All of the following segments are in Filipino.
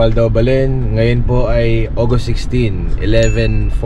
Maya Paldobalin. Ngayon po ay August 16, 11.47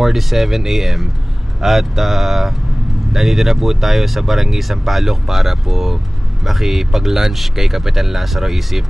a.m. At ah, nandito na po tayo sa Barangay Sampaloc para po makipag-lunch kay Kapitan Lazaro Isip.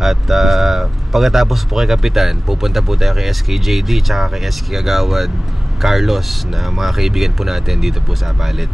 At ah, pagkatapos po kay Kapitan, pupunta po tayo kay SKJD tsaka kay SK Kagawad Carlos na mga kaibigan po natin dito po sa Palit.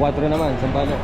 4 naman, Sampaloc.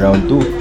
Round 2.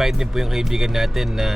Nag-invite din po yung kaibigan natin na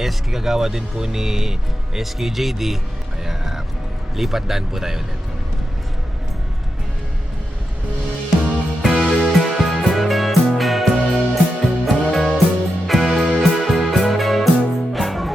SK kagawa din po ni SKJD. Kaya lipat daan po tayo ulit.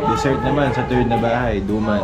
Dessert naman sa third na bahay, Duman.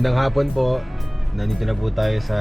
Magandang hapon po. Nandito na po tayo sa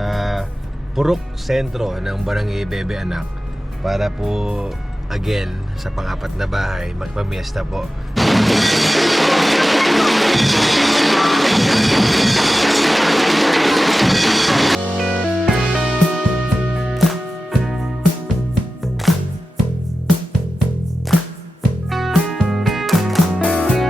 Purok Sentro ng Barangay Bebe Anak para po again sa pangapat na bahay magpamiesta po.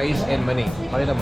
Mais and Mani. Pakita mo.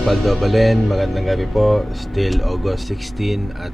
Paldo Balen, magandang gabi po. Still August 16 at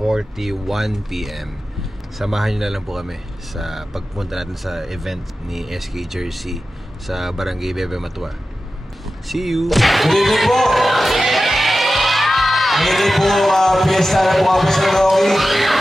8.41pm. Samahan nyo na lang po kami sa pagpunta natin sa event ni SK Jersey sa Barangay Bebe Matua. See you! Good evening po! Hindi po uh, fiesta na po kami sa Rocky.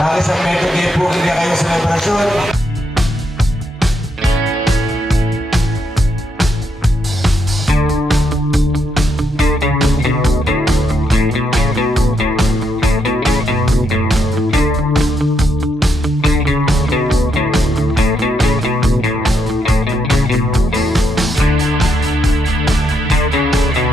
Bakit sa Metro Game po hindi kayo sa selebrasyon?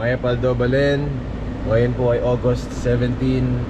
Maya Paldo Balen. Ngayon po ay August 17.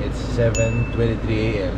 It's 7.23 a.m.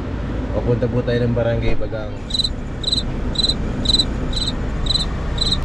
Papunta po tayo ng Barangay Bagang.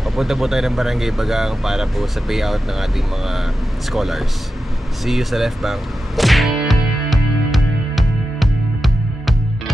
Papunta po tayo ng Barangay Bagang para po sa payout ng ating mga scholars. See you sa left bank.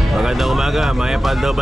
Magandang umaga, Maya Paldo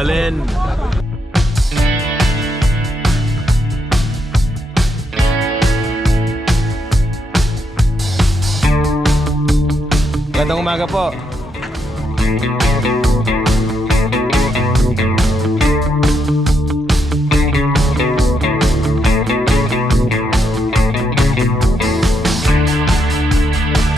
Magandang umaga po.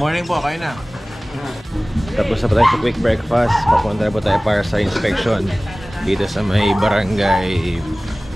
Morning po, kayo na. Tapos na po tayo sa quick breakfast. Papunta na po tayo para sa inspection dito sa may barangay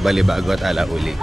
Balibago at Alauli.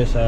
Tayo sa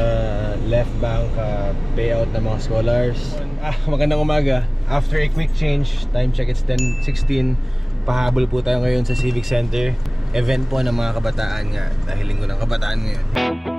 left bank uh, payout ng mga scholars. Ah, magandang umaga. After a quick change, time check it's 10.16. Pahabol po tayo ngayon sa Civic Center. Event po ng mga kabataan nga. Dahil linggo ng kabataan ngayon.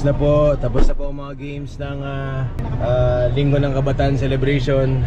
Na po, tapos na po ang mga games ng ah, ah, Linggo ng Kabataan Celebration.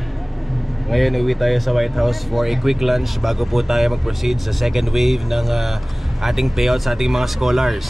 Ngayon uwi tayo sa White House for a quick lunch bago po tayo mag-proceed sa second wave ng ah, ating payout sa ating mga scholars.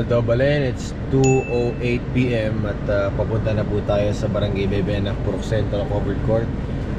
Maya Paldobalén, it's 2.08pm at ah, papunta na po tayo sa Barangay Bebena, Purok Central Covered Court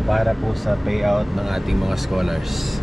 para po sa payout ng ating mga scholars.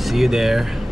See you there!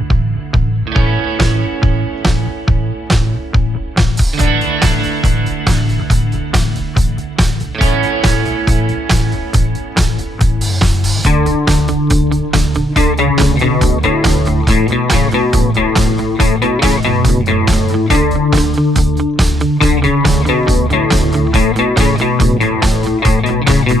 Sino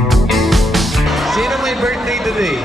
may birthday today?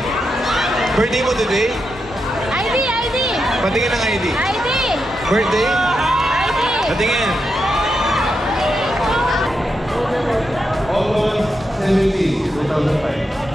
Birthday mo today? ID, ID! Patingin ng ID. ID! Birthday? ID! Patingin. August 17, 2005.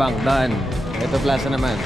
Bank done. Ito plaza naman.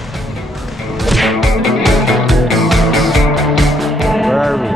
Where are we?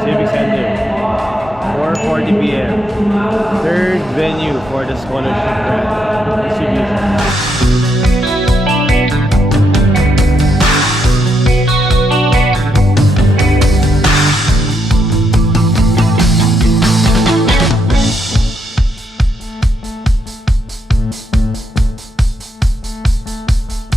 Civic Center. 4 7.40 p.m. Third venue for the scholarship grant distribution.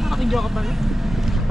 Nakakidyo ka pa rin.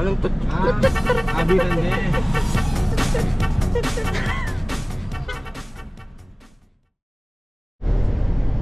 Anong tut? Ah, abitan din.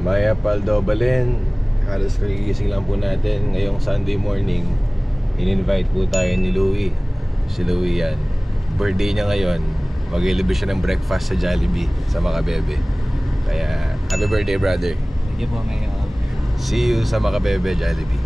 Maya Paldo Balen. Halos kagigising lang po natin ngayong Sunday morning. In-invite po tayo ni Louie. Si Louie yan. Birthday niya ngayon. Mag-ilibis siya ng breakfast sa Jollibee sa Makabebe. Kaya, happy birthday brother. Thank you po, Mayor. See you sa Makabebe Jollibee.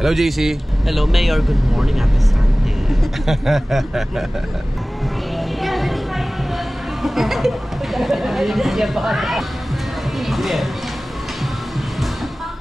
Hello JC! Hello, Mayor. Good morning, Ate Santi.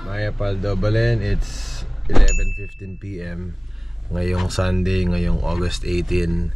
Maya Paldo Balen, it's 11.15pm ngayong Sunday, ngayong August 18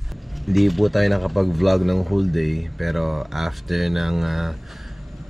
hindi po tayo nakapag-vlog ng whole day pero after ng ah,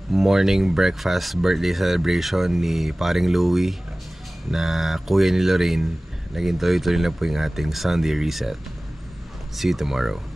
morning breakfast birthday celebration ni paring Louie na kuya ni Lorraine. Naging tuloy-tuloy na po yung ating Sunday reset. See you tomorrow